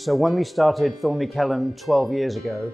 So when we started Thornley Kelham 12 years ago,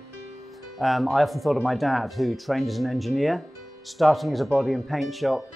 um, I often thought of my dad who trained as an engineer, starting as a body and paint shop.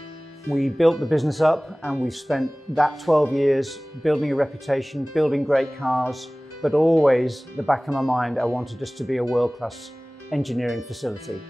We built the business up and we've spent that 12 years building a reputation, building great cars, but always the back of my mind, I wanted us to be a world-class engineering facility.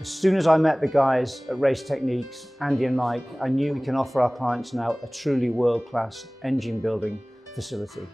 As soon as I met the guys at Race Techniques, Andy and Mike, I knew we can offer our clients now a truly world-class engine building facility.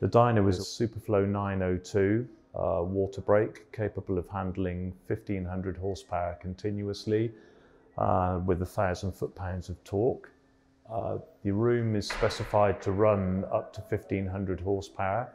The is a Superflow 902 uh, water brake capable of handling 1500 horsepower continuously uh, with 1000 foot-pounds of torque. Uh, the room is specified to run up to 1500 horsepower.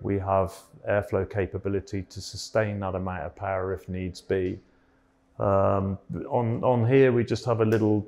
We have airflow capability to sustain that amount of power if needs be. Um, on, on here we just have a little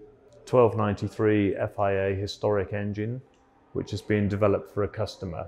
1293 FIA historic engine which is being developed for a customer.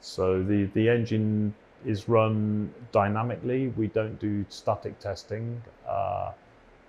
So the, the engine is run dynamically. We don't do static testing. Uh,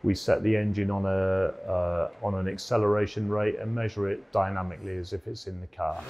we set the engine on a uh, on an acceleration rate and measure it dynamically as if it's in the car.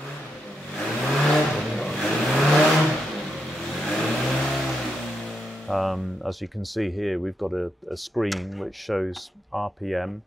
Um, as you can see here, we've got a, a screen which shows RPM,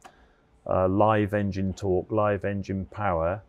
uh, live engine torque, live engine power,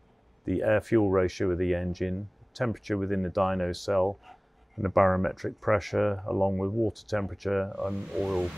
the air-fuel ratio of the engine, temperature within the dyno cell, and the barometric pressure, along with water temperature and oil.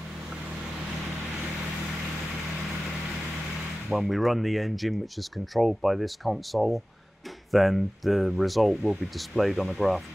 When we run the engine, which is controlled by this console, then the result will be displayed on a graph.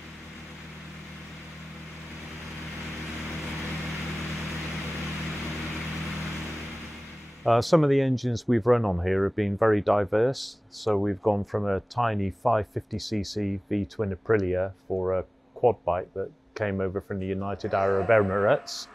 Uh, some of the engines we've run on here have been very diverse. So we've gone from a tiny 550cc V-twin Aprilia for a quad bike that came over from the United Arab Emirates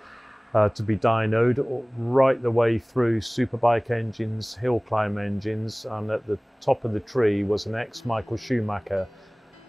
uh, to be dynoed right the way through superbike engines, hill climb engines, and at the top of the tree was an ex-Michael Schumacher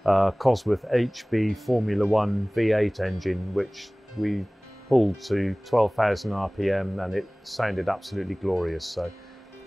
uh, Cosworth HB Formula One V8 engine, which we pulled to 12,000 RPM and it sounded absolutely glorious. So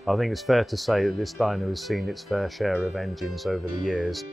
I think it's fair to say that this dyno has seen its fair share of engines over the years.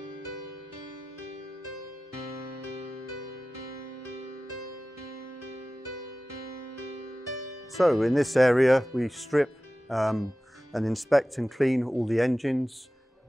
So in this area we strip um, and inspect and clean all the engines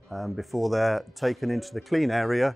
um, before they're taken into the clean area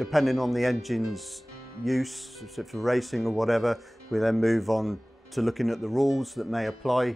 depending on the engine's use, so for racing or whatever, we then move on to looking at the rules that may apply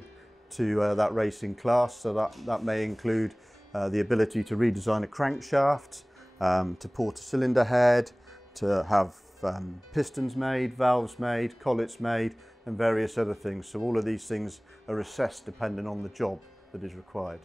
to uh, that racing class. So that, that may include uh, the ability to redesign a crankshaft, um, to port a cylinder head, to have um, pistons made, valves made, collets made, and various other things. So all of these things are assessed depending on the job that is required.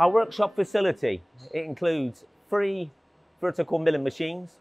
Our workshop facility, it includes three vertical milling machines,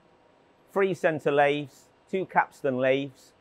three centre lathes, two capstan lathes,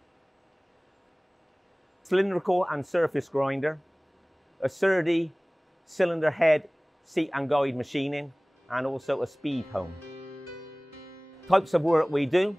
cylindrical and surface grinder, a Serdi cylinder head seat and guide machining, and also a speed hone. Types of work we do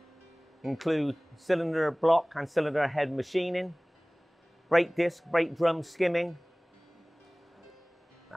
include cylinder block and cylinder head machining, brake disc, brake drum skimming,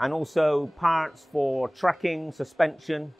and also parts for tracking, suspension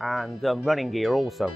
and um, running gear also.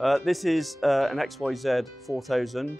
Uh, this is uh, an XYZ 4000.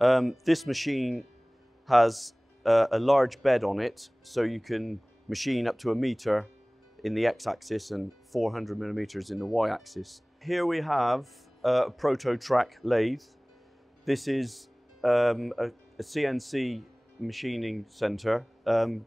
Um, this machine has uh, a large bed on it so you can machine up to a meter in the x-axis and 400 millimeters in the y-axis. Here we have uh, a ProtoTRAK lathe. This is um, a, a, CNC machining center. Um,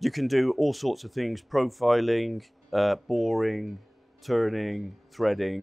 you can do all sorts of things, profiling, uh, boring, turning, threading.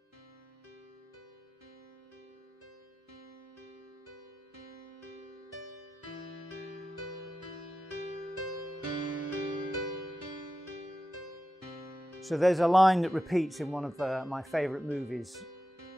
So there's a line that repeats in one of uh, my favourite movies,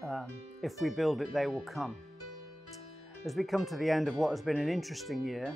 um, if we build it, they will come. As we come to the end of what has been an interesting year,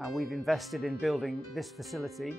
and we've invested in building this facility.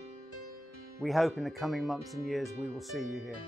We hope in the coming months and years we will see you here.